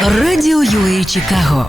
Радіо UA Чикаго.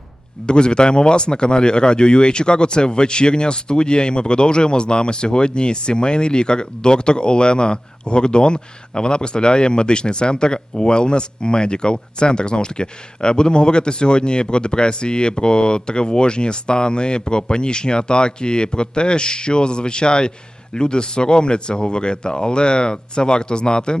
Друзі, вітаємо вас на каналі Радіо UA Чикаго. Це вечірня студія, і ми продовжуємо з нами сьогодні сімейний лікар, доктор Олена Гордон. Вона представляє медичний центр Wellness Medical Center. Знову ж таки, Е, будемо говорити сьогодні про депресії, про тривожні стани, про панічні атаки, про те, що зазвичай люди соромляться говорити, але це варто знати.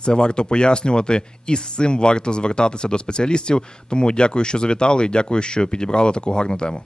Це варто пояснювати, і з цим варто звертатися до спеціалістів. Тому дякую, що завітали, і дякую, що підібрали таку гарну тему.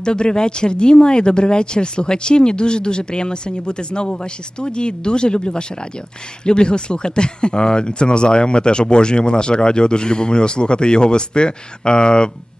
Добрий вечір, Діма, і добрий вечір, слухачі. Мені дуже дуже приємно сьогодні бути знову у вашій студії. Дуже люблю ваше радіо. Люблю його слухати. Це навзаєм. Ми теж обожнюємо наше радіо, дуже любимо його слухати і його вести.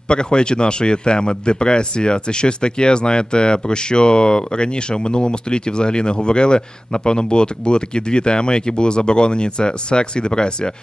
Переходячи до нашої теми, депресія це щось таке, знаєте, про що раніше в минулому столітті взагалі не говорили. Напевно, було були такі дві теми, які були заборонені: це секс і депресія.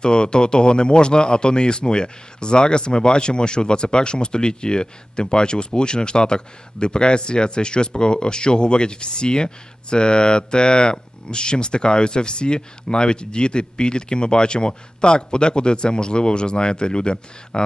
То, то того не можна, а то не існує. Зараз ми бачимо, що в 21 столітті, тим паче у Сполучених Штатах, депресія це щось про що говорять всі. Це те, з чим стикаються всі, навіть діти, підлітки. Ми бачимо. Так, подекуди це можливо вже знаєте, люди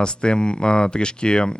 з тим трішки, м,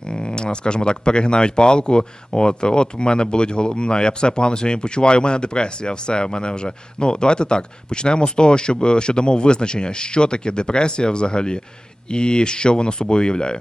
скажімо так, перегинають палку. От, от в мене болить голова, я все погано сьогодні почуваю. У мене депресія, все в мене вже. Ну давайте так. Почнемо з того, щоб е, що дамо визначення, що таке депресія взагалі, і що воно собою являє.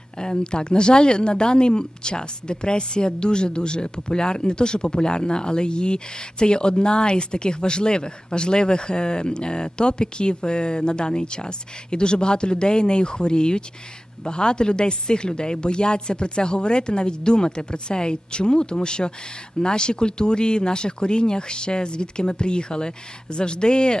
Ем, Так, на жаль, на даний час депресія дуже дуже популярна, не то, що популярна, але її це є одна із таких важливих важливих е, е, топіків е, на даний час. І дуже багато людей нею хворіють. Багато людей з цих людей бояться про це говорити, навіть думати про це. І чому? Тому що в нашій культурі, в наших коріннях, ще звідки ми приїхали, завжди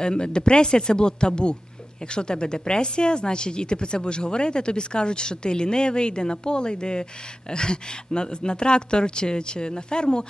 ем, депресія це було табу. Якщо в тебе депресія, значить і ти про це будеш говорити, тобі скажуть, що ти лінивий, йди на поле, йди е, на, на трактор чи, чи на ферму,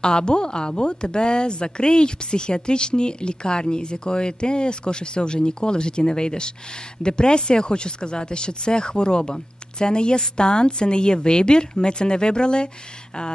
або, або тебе закриють в психіатричній лікарні, з якої ти, скоріше всього, вже ніколи в житті не вийдеш. Депресія, хочу сказати, що це хвороба. Це не є стан, це не є вибір. Ми це не вибрали.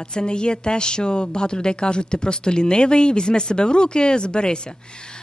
Це не є те, що багато людей кажуть, ти просто лінивий, візьми себе в руки, зберися.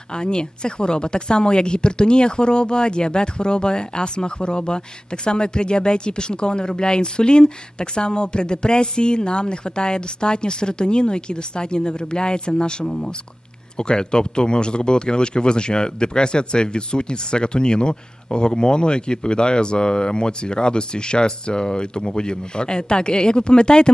А ні, це хвороба. Так само, як гіпертонія хвороба, діабет хвороба, астма хвороба. Так само, як при діабеті пішунково не виробляє інсулін, так само при депресії нам не вистачає достатньо серотоніну, який достатньо не виробляється в нашому мозку. Окей, тобто ми вже зробили таке невеличке визначення. Депресія це відсутність серотоніну, гормону, який відповідає за емоції радості, щастя і тому подібне. Так Е, Так, е, як ви пам'ятаєте,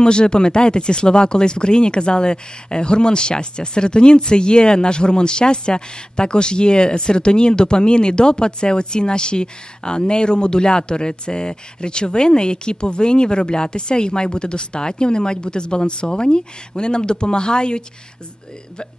може пам'ятаєте ці слова, колись в Україні казали е, гормон щастя. Серотонін це є наш гормон щастя. Також є серотонін, допамін і допа. Це оці наші нейромодулятори. Це речовини, які повинні вироблятися. Їх має бути достатньо, вони мають бути збалансовані. Вони нам допомагають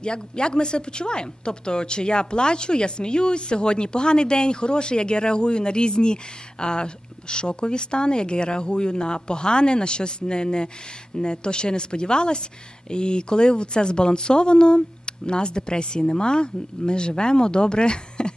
як, як ми себе почуваємо. Тобто, чи я плачу, я сміюсь, сьогодні поганий день, хороший, як я реагую на різні а, шокові стани, як я реагую на погане, на щось не, не, не то, що я не сподівалась. І коли це збалансовано, в нас депресії нема, ми живемо добре.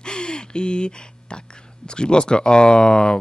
І так. скажіть, будь ласка, а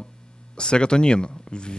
серотонін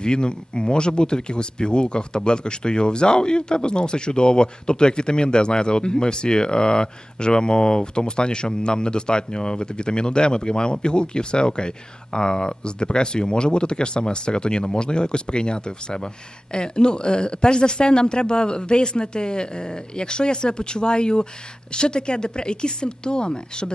він може бути в якихось пігулках, таблетках, що ти його взяв, і в тебе знову все чудово. Тобто, як вітамін Д, знаєте, от ми всі е, живемо в тому стані, що нам недостатньо вітаміну Д, ми приймаємо пігулки, і все окей. А з депресією може бути таке ж саме з серотоніном, можна його якось прийняти в себе. Е, Ну, е, перш за все, нам треба вияснити, е, якщо я себе почуваю, що таке депресія, які симптоми, щоб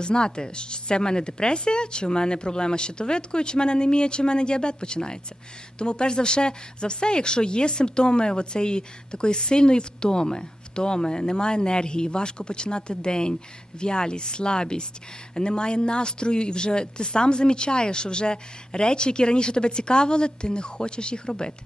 знати, що це в мене депресія, чи в мене проблема з щитовидкою, чи в мене анемія, чи в мене діабет починається. Тому, перш за все, за все, якщо є симптоми оцеї такої сильної втоми. Втоми, немає енергії, важко починати день, вялість, слабість, немає настрою, і вже ти сам замічаєш, що вже речі, які раніше тебе цікавили, ти не хочеш їх робити.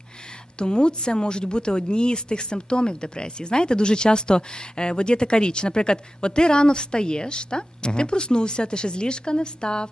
Тому це можуть бути одні з тих симптомів депресії. Знаєте, дуже часто е, от є така річ, наприклад, от ти рано встаєш, та? ти проснувся, ти ще з ліжка не встав.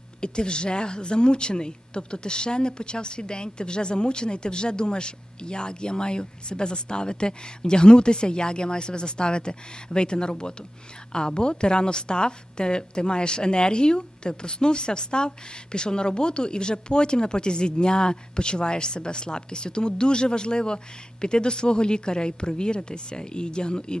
І ти вже замучений. Тобто ти ще не почав свій день, ти вже замучений, ти вже думаєш, як я маю себе заставити вдягнутися, як я маю себе заставити вийти на роботу. Або ти рано встав, ти, ти маєш енергію, ти проснувся, встав, пішов на роботу, і вже потім на протязі дня почуваєш себе слабкістю. Тому дуже важливо піти до свого лікаря і провіритися, і діагно... і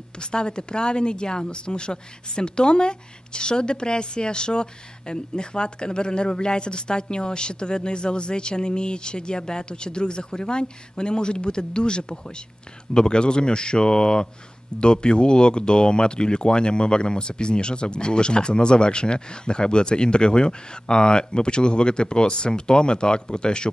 поставити правильний діагноз, тому що симптоми, що депресія, що ем, нехватка не виробляється достатньо щитовидної залози, чи анемії, чи діабету, чи других захворювань, вони можуть бути дуже похожі. Добре, я зрозумів, що до пігулок, до методів лікування ми вернемося пізніше. Це лишимо це на завершення. Нехай буде це інтригою. А ми почали говорити про симптоми, так про те, що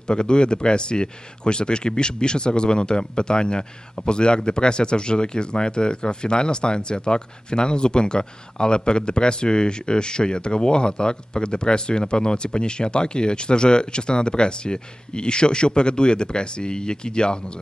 передує депресії. Хочеться трішки більше більше це розвинути питання. А позаяк депресія це вже такі, знаєте, фінальна станція, так, фінальна зупинка. Але перед депресією е, що є? Тривога, так? Перед депресією, напевно, ці панічні атаки. Чи це вже частина депресії? І що, що передує депресії? Які діагнози?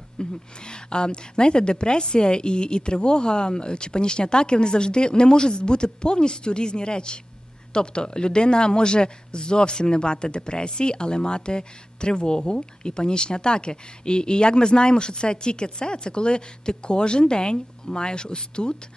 А, знаєте, депресія і, і тривога чи панічні атаки вони завжди не можуть бути повністю різні речі. Тобто людина може зовсім не мати депресії, але мати тривогу і панічні атаки. І, і як ми знаємо, що це тільки це, це коли ти кожен день маєш ось тут.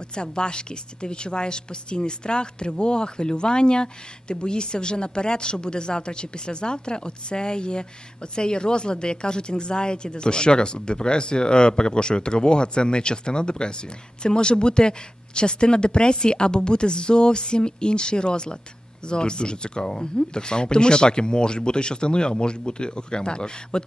Оця важкість, ти відчуваєш постійний страх, тривога, хвилювання. Ти боїшся вже наперед, що буде завтра чи післязавтра. Оце є, оце є розлади, як кажуть, anxiety disorder. То ще раз, депресія, е, перепрошую, тривога це не частина депресії. Це може бути частина депресії або бути зовсім інший розлад. Дуже, Зовсім. дуже цікаво. Мгм. І так само Тому панічні що- атаки можуть бути частиною, а можуть бути окремо. Так. Так. От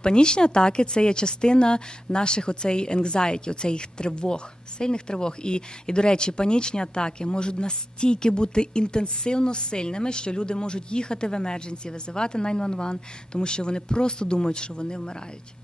панічні атаки це є частина наших оцей anxiety, оцих тривог, сильних тривог. І, і до речі, панічні атаки можуть настільки бути інтенсивно сильними, що люди можуть їхати в емердженсі, визивати 911, тому що вони просто думають, що вони вмирають.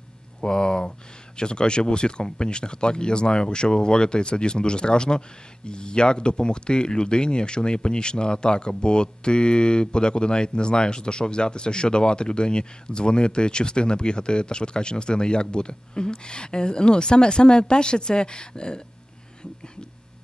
Чесно кажучи, я був свідком панічних атак. Я знаю, про що ви говорите, і це дійсно дуже страшно. Як допомогти людині, якщо в неї панічна атака? Бо ти подекуди навіть не знаєш за що взятися, що давати людині, дзвонити, чи встигне приїхати та швидка, чи не встигне, як бути. Е, Ну, саме, саме перше, це е,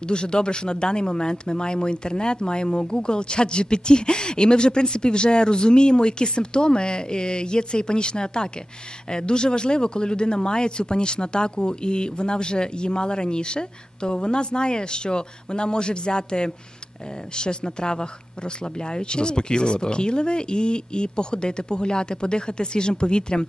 дуже добре, що на даний момент ми маємо інтернет, маємо Google, чат GPT, і ми вже, в принципі, вже розуміємо, які симптоми е, є цієї панічної атаки. Е, Дуже важливо, коли людина має цю панічну атаку і вона вже її мала раніше, то вона знає, що вона може взяти. е, Щось на травах розслабляюче, Заспокійливе, заспокійливе і, і походити, погуляти, подихати свіжим повітрям.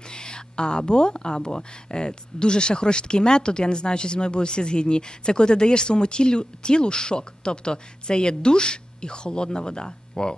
Або, або е, дуже ще хороший такий метод, я не знаю, чи зі мною будуть всі згідні. Це коли ти даєш своєму тілу, тілу шок. Тобто це є душ і холодна вода. Вау.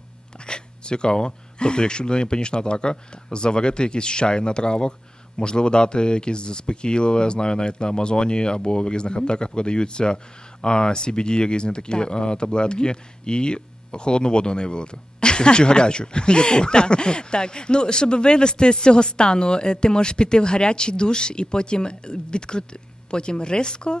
Цікаво. Тобто, якщо людині панічна атака, заварити якийсь чай на травах, можливо, дати якесь заспокійливе, знаю, навіть на Амазоні або в різних аптеках продаються а, CBD, різні такі Так. а, таблетки, і холодну воду неї вилити. Чи, чи гарячу? Яку? Так, так. Ну, щоб вивести з цього стану, е, ти можеш піти в гарячий душ і потім відкрути, потім різко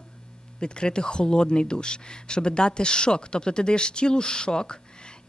відкрити холодний душ, щоб дати шок. Тобто ти даєш тілу шок.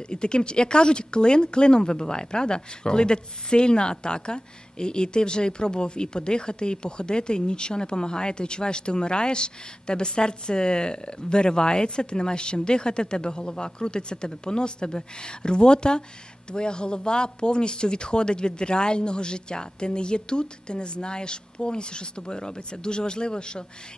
І таким як кажуть, клин клином вибиває, правда? Цікаво. Коли йде сильна атака, і, і ти вже і пробував і подихати, і походити, і нічого не допомагає. Ти відчуваєш, ти вмираєш, тебе серце виривається, ти не маєш чим дихати, в тебе голова крутиться, тебе понос, тебе рвота. Твоя голова повністю відходить від реального життя. Ти не є тут, ти не знаєш повністю, що з тобою робиться. Дуже важливо, що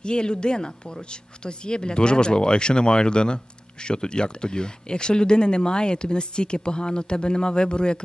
є людина поруч, хтось є біля Дуже тебе. важливо. А якщо немає людини, що тоді? Як тоді? Якщо людини немає, тобі настільки погано, тебе нема вибору, як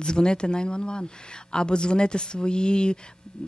дзвонити 911. або дзвонити своїй,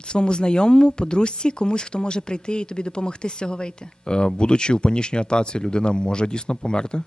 своєму знайомому, подружці, комусь, хто може прийти і тобі допомогти з цього вийти. Е, Будучи в панічній атаці, людина може дійсно померти?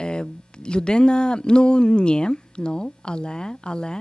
Е, людина, ну ні, ну, але, але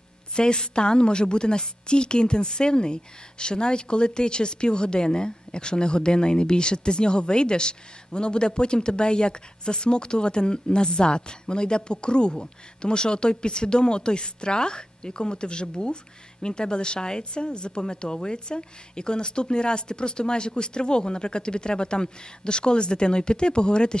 цей стан може бути настільки інтенсивний, що навіть коли ти через півгодини, якщо не година і не більше, ти з нього вийдеш, воно буде потім тебе як засмоктувати назад. Воно йде по кругу. Тому що той підсвідомо, той страх, в якому ти вже був, він тебе лишається, запам'ятовується. І коли наступний раз ти просто маєш якусь тривогу, наприклад, тобі треба там до школи з дитиною піти, поговорити з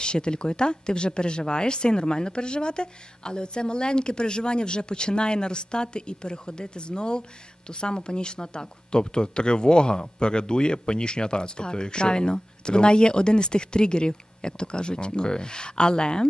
вчителькою, та? ти вже переживаєш, це і нормально переживати, але оце маленьке переживання вже починає наростати і переходити знову в ту саму панічну атаку. Тобто тривога передує панічній атаці. Тобто, якщо правильно. трив- Вона є один із тих тригерів, як то кажуть. Ну, але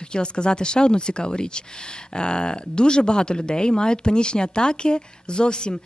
хотіла сказати ще одну цікаву річ. Е, дуже багато людей мають панічні атаки зовсім.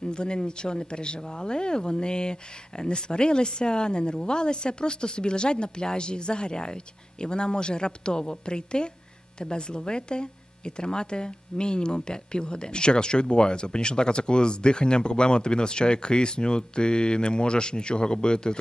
Вони нічого не переживали, вони е, не сварилися, не нервувалися, просто собі лежать на пляжі, загоряють. І вона може раптово прийти, тебе зловити і тримати мінімум півгодини. Ще раз, що відбувається? Панічна атака це коли з диханням проблема, тобі не вистачає кисню, ти не можеш нічого робити,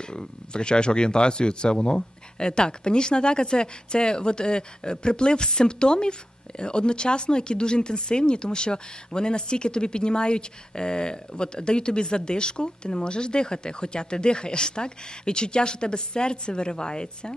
втрачаєш орієнтацію. Це воно? Е, Так, панічна атака це, це от, е, е, приплив симптомів. Е, Одночасно, які дуже інтенсивні, тому що вони настільки тобі піднімають, е, от дають тобі задишку, ти не можеш дихати, хоча ти дихаєш, так? Відчуття, що у тебе серце виривається,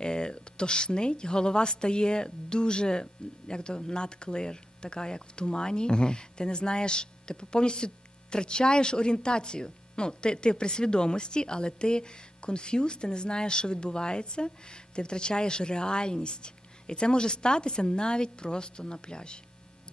е, тошнить, голова стає дуже як то надклир, така як в тумані. Мгм. Ти не знаєш, ти повністю втрачаєш орієнтацію. Ну, ти, ти при свідомості, але ти конфюз, ти не знаєш, що відбувається, ти втрачаєш реальність. І це може статися навіть просто на пляжі.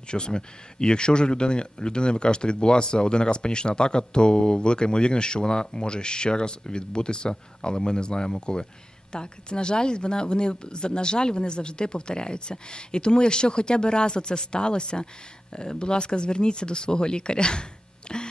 Нічого собі. І якщо вже людина, людина, ви кажете, відбулася один раз панічна атака, то велика ймовірність, що вона може ще раз відбутися, але ми не знаємо коли. Так, це на жаль, вона вони на жаль, вони завжди повторяються. І тому, якщо хоча б раз оце сталося, е, будь ласка, зверніться до свого лікаря.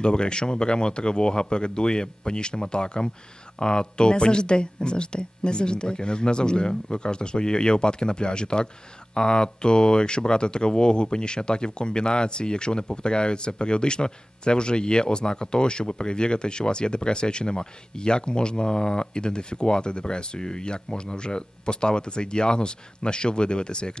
Добре, якщо ми беремо тривога, передує панічним атакам, а то не пані- завжди, не завжди, не завжди. Окей, не, не завжди. Мгм. Ви кажете, що є, є випадки на пляжі, так? А то якщо брати тривогу, панічні атаки в комбінації, якщо вони повторяються періодично, це вже є ознака того, щоб перевірити, чи у вас є депресія чи нема. Як можна ідентифікувати депресію? Як можна вже поставити цей діагноз, на що ви дивитеся як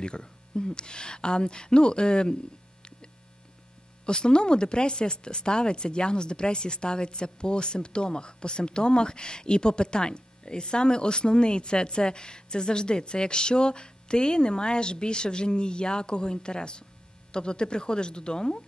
лікар? Мгм. А, ну, е, основному депресія ставиться, діагноз депресії ставиться по симптомах, по симптомах і по питань. І саме основний це, це, це завжди це якщо ти не маєш більше вже ніякого інтересу. Тобто ти приходиш додому,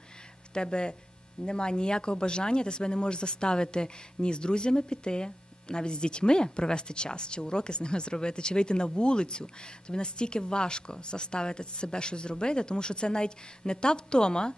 в тебе немає ніякого бажання, ти себе не можеш заставити ні з друзями піти, навіть з дітьми провести час, чи уроки з ними зробити, чи вийти на вулицю. Тобі настільки важко заставити себе щось зробити, тому що це навіть не та втома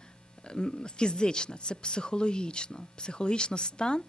фізична, це психологічно, психологічно стан,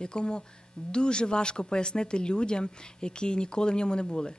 в якому дуже важко пояснити людям, які ніколи в ньому не були.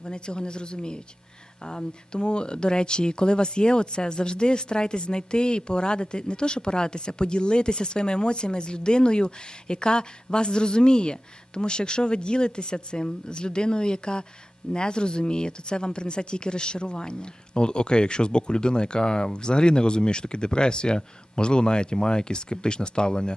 Вони цього не зрозуміють. Тому, до речі, коли у вас є оце, завжди старайтесь знайти і порадити, не то, що порадитися, поділитися своїми емоціями з людиною, яка вас зрозуміє. Тому що якщо ви ділитеся цим з людиною, яка не зрозуміє, то це вам принесе тільки розчарування. Ну, от, окей, якщо з боку людина, яка взагалі не розуміє, що таке депресія, можливо, навіть і має якесь скептичне ставлення.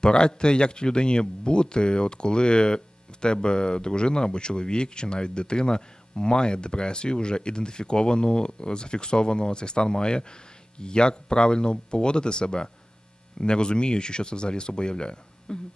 Порадьте, як тій людині бути, от коли в тебе дружина або чоловік, чи навіть дитина має депресію, вже ідентифіковану, зафіксовану, цей стан має. Як правильно поводити себе, не розуміючи, що це взагалі собою являє? Мгм.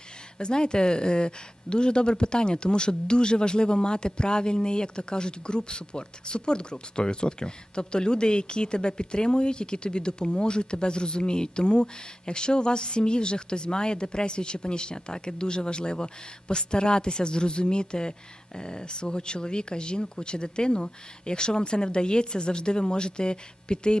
Ви знаєте, е, дуже добре питання, тому що дуже важливо мати правильний, як то кажуть, груп супорт. Супорт груп. 100%. Тобто люди, які тебе підтримують, які тобі допоможуть, тебе зрозуміють. Тому, якщо у вас в сім'ї вже хтось має депресію чи панічні атаки, дуже важливо постаратися зрозуміти е, свого чоловіка, жінку чи дитину. Якщо вам це не вдається, завжди ви можете піти і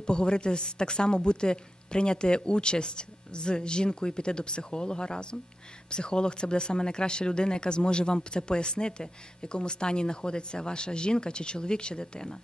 поговорити так само, бути прийняти участь з жінкою, піти до психолога разом. Психолог це буде саме найкраща людина, яка зможе вам це пояснити, в якому стані знаходиться ваша жінка, чи чоловік, чи дитина.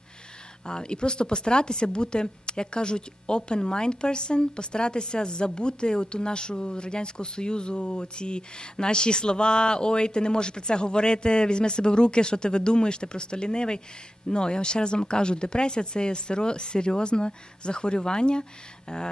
І просто постаратися бути, як кажуть, open mind person, постаратися забути оту нашу радянського союзу, ці наші слова. Ой, ти не можеш про це говорити, візьми себе в руки, що ти видумуєш, ти просто лінивий. Ну я ще раз вам кажу, депресія це серйозне захворювання,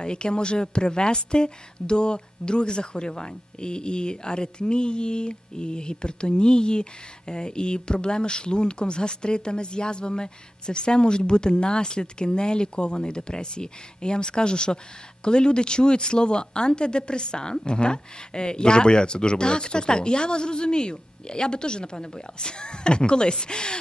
яке може привести до других захворювань, і, і аритмії, і гіпертонії, е, і проблеми з шлунком, з гастритами, з язвами. Це все можуть бути наслідки нелікованої депресії. І я вам скажу, що коли люди чують слово антидепресант, Мгм. та, е, Дуже я... бояться, дуже бояться. так, цього так. Я вас розумію. Я, би теж, напевно, боялася колись.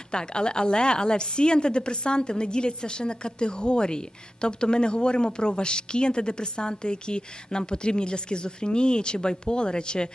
Так, але, але, але всі антидепресанти вони діляться ще на категорії. Тобто ми не говоримо про важкі антидепресанти, які нам потрібні для скізофренії, чи байполера, чи,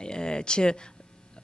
е, чи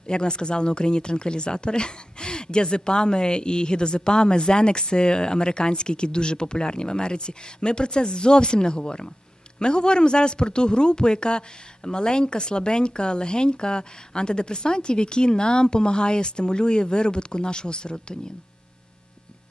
як вона сказала на Україні, транквілізатори, діазепами і гідозепами, зенекси американські, які дуже популярні в Америці. Ми про це зовсім не говоримо. Ми говоримо зараз про ту групу, яка маленька, слабенька, легенька антидепресантів, які нам допомагає, стимулює вироботку нашого серотоніну.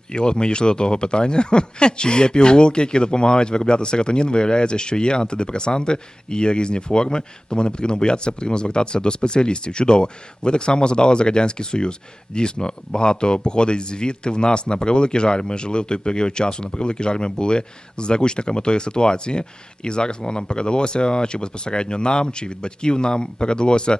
І от ми дійшли до того питання: чи є пігулки, які допомагають виробляти серотонін? Виявляється, що є антидепресанти і є різні форми, тому не потрібно боятися, потрібно звертатися до спеціалістів. Чудово. Ви так само задали за радянський союз. Дійсно, багато походить звідти. В нас на превеликий жаль. Ми жили в той період часу. На превеликий жаль, ми були заручниками тої ситуації, і зараз воно нам передалося, чи безпосередньо нам, чи від батьків нам передалося.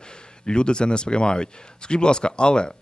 Люди це не сприймають. Скажіть, будь ласка, але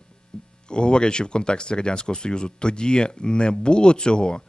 говорячи в контексті радянського союзу, тоді не було цього,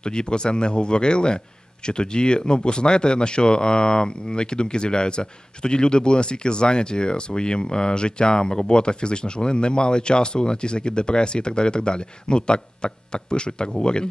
тоді про це не говорили. Чи тоді, ну просто знаєте на що а, на які думки з'являються? Що тоді люди були настільки зайняті своїм е, життям, робота фізично, що вони не мали часу на ті всякі депресії і так далі. і так далі. Ну так, так, так пишуть, так говорять.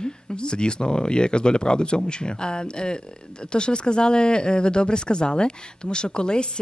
Це дійсно є якась доля правди в цьому чи ні? А, е, То, що ви сказали, е, ви добре сказали, тому що колись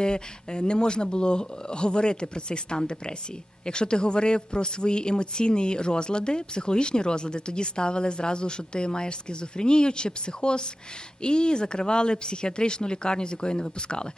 не можна було говорити про цей стан депресії. Якщо ти говорив про свої емоційні розлади, психологічні розлади, тоді ставили зразу, що ти маєш скізофренію чи психоз, і закривали психіатричну лікарню, з якої не випускали.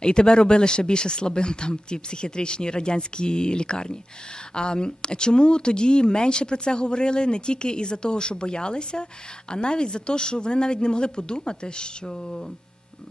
І тебе робили ще більше слабим там ті психіатричні радянські лікарні. А чому тоді менше про це говорили? Не тільки із-за того, що боялися, а навіть за те, що вони навіть не могли подумати, що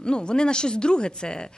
ну, вони на щось друге це.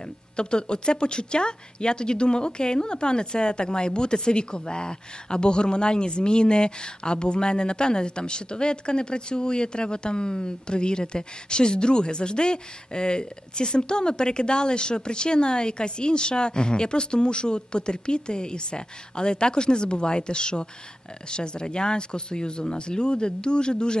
Тобто, оце почуття, я тоді думаю, окей, ну напевне, це так має бути, це вікове, або гормональні зміни, або в мене, напевне, там щитовидка не працює, треба там провірити. Щось друге. Завжди е, ці симптоми перекидали, що причина якась інша, я просто мушу потерпіти і все. Але також не забувайте, що е, ще з Радянського Союзу у нас люди дуже-дуже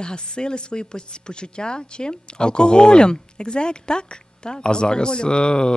гасили свої почуття чим? Алкоголем. Exact, так. Так, А зараз е,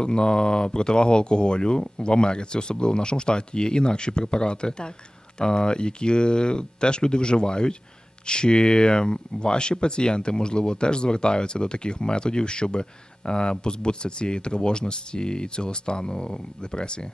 на противагу алкоголю в Америці, особливо в нашому штаті, є інакші препарати. Так. а, які теж люди вживають. Чи ваші пацієнти, можливо, теж звертаються до таких методів, щоб е, позбутися цієї тривожності і цього стану депресії?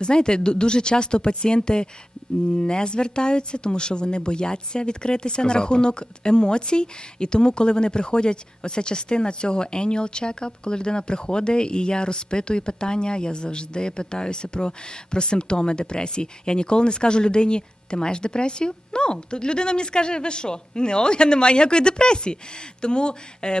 Ви знаєте, дуже часто пацієнти не звертаються, тому що вони бояться відкритися на рахунок емоцій. І тому, коли вони приходять, оця частина цього annual check-up, коли людина приходить, і я розпитую питання, я завжди питаюся про, про симптоми депресії. Я ніколи не скажу людині. Ти маєш депресію? Ну, тут людина мені скаже, ви що? Ну, я не маю ніякої депресії. Тому е,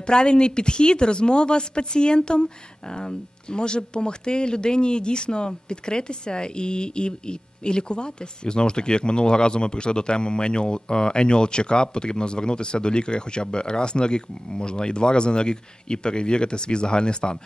правильний підхід, розмова з пацієнтом е, може допомогти людині дійсно відкритися і, і, і, і лікуватись. І знову ж таки, як минулого разу ми прийшли до теми manual, е, annual check-up, потрібно звернутися до лікаря хоча б раз на рік, можна і два рази на рік, і перевірити свій загальний стан.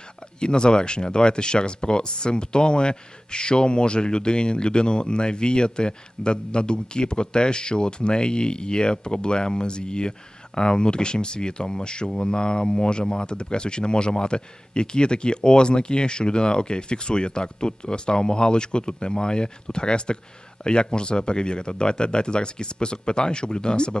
І на завершення, давайте ще раз про симптоми, що може людині, людину навіяти на, думки про те, що от в неї є проблеми з її внутрішнім світом, що вона може мати депресію чи не може мати. Які такі ознаки, що людина окей, фіксує так, тут ставимо галочку, тут немає, тут хрестик. Як можна себе перевірити? Давайте дайте зараз якийсь список питань, щоб людина себе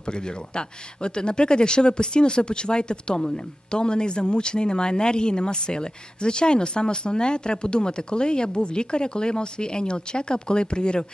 перевірила. Так, от, наприклад, якщо ви постійно себе почуваєте втомленим, втомлений, замучений, немає енергії, нема сили. Звичайно, саме основне треба подумати, коли я був лікаря, коли я мав свій annual check-up, коли я перевірив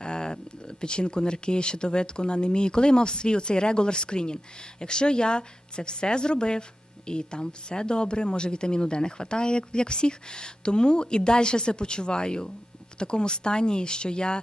е, печінку, нирки, щитовидку на анемію, коли я мав свій оцей regular screening. Якщо я це все зробив. І там все добре, може вітаміну Д не вистачає, як, як всіх. Тому і далі себе почуваю в такому стані, що я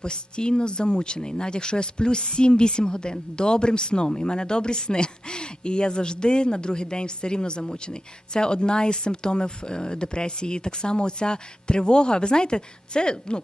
постійно замучений. Навіть якщо я сплю 7-8 годин добрим сном, і в мене добрі сни, і я завжди на другий день все рівно замучений. Це одна із симптомів е, депресії. І так само оця тривога. Ви знаєте, це ну.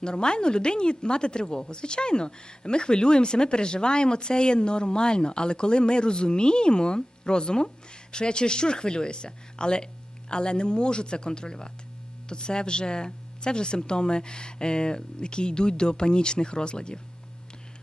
Нормально людині мати тривогу. Звичайно, ми хвилюємося, ми переживаємо, це є нормально. Але коли ми розуміємо розумом, що я чересчур хвилююся, але, але не можу це контролювати, то це вже, це вже симптоми, е, які йдуть до панічних розладів.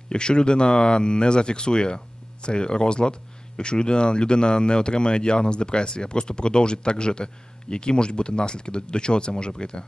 Якщо людина не зафіксує цей розлад, якщо людина, людина не отримає діагноз депресії, а просто продовжить так жити, які можуть бути наслідки, до, до чого це може прийти?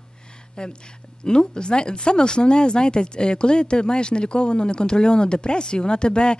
Е, Ну, саме основне, знаєте, е, коли ти маєш неліковану, неконтрольовану депресію, вона тебе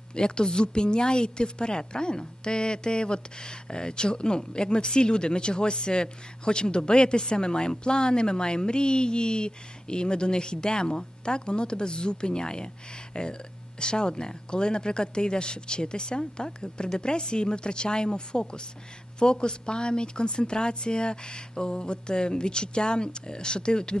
як то зупиняє йти вперед, правильно? Ти, ти от, е, ну, як ми всі люди, ми чогось е, хочемо добитися, ми маємо плани, ми маємо мрії, і ми до них йдемо. Так, воно тебе зупиняє. Е, Ще одне, коли, наприклад, ти йдеш вчитися, так при депресії ми втрачаємо фокус. Фокус, пам'ять, концентрація, от, відчуття, що ти тобі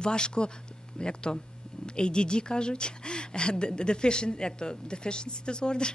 важко як то ADD кажуть, deficient, як то, deficiency disorder.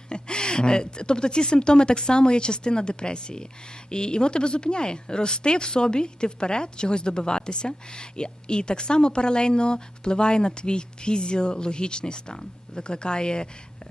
Е, Тобто ці симптоми так само є частина депресії. І, і воно тебе зупиняє рости в собі, йти вперед, чогось добиватися. І, і так само паралельно впливає на твій фізіологічний стан, викликає е,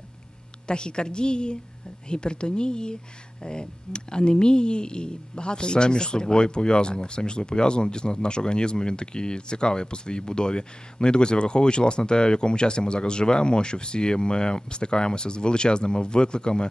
тахікардії, гіпертонії, е, анемії і багато Все інших між захворювань. собою пов'язано. Так. Все між собою пов'язано. Дійсно, наш організм він такий цікавий по своїй будові. Ну і друзі, враховуючи власне те, в якому часі ми зараз живемо, що всі ми стикаємося з величезними викликами.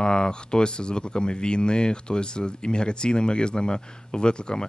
А хтось з викликами війни, хтось з імміграційними різними викликами.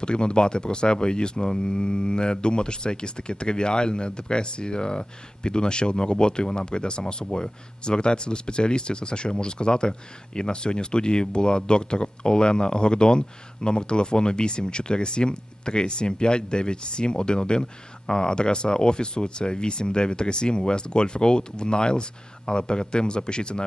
Потрібно дбати про себе і дійсно не думати, що це якесь таке тривіальне, депресія. Піду на ще одну роботу, і вона прийде сама собою. Звертайтеся до спеціалістів, це все, що я можу сказати. І на сьогодні в студії була доктор Олена Гордон, номер телефону 847 375 9711. Адреса офісу це 8937 West Golf Road в Найлз. Але перед тим запишіться на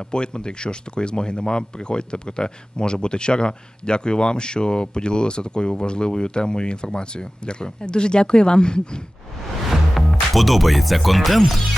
апойтмент. Якщо ж такої змоги немає, приходьте, проте може бути черга. Дякую вам, що поділилися такою важливою темою і інформацією. Дякую. Дуже дякую вам. Подобається контент?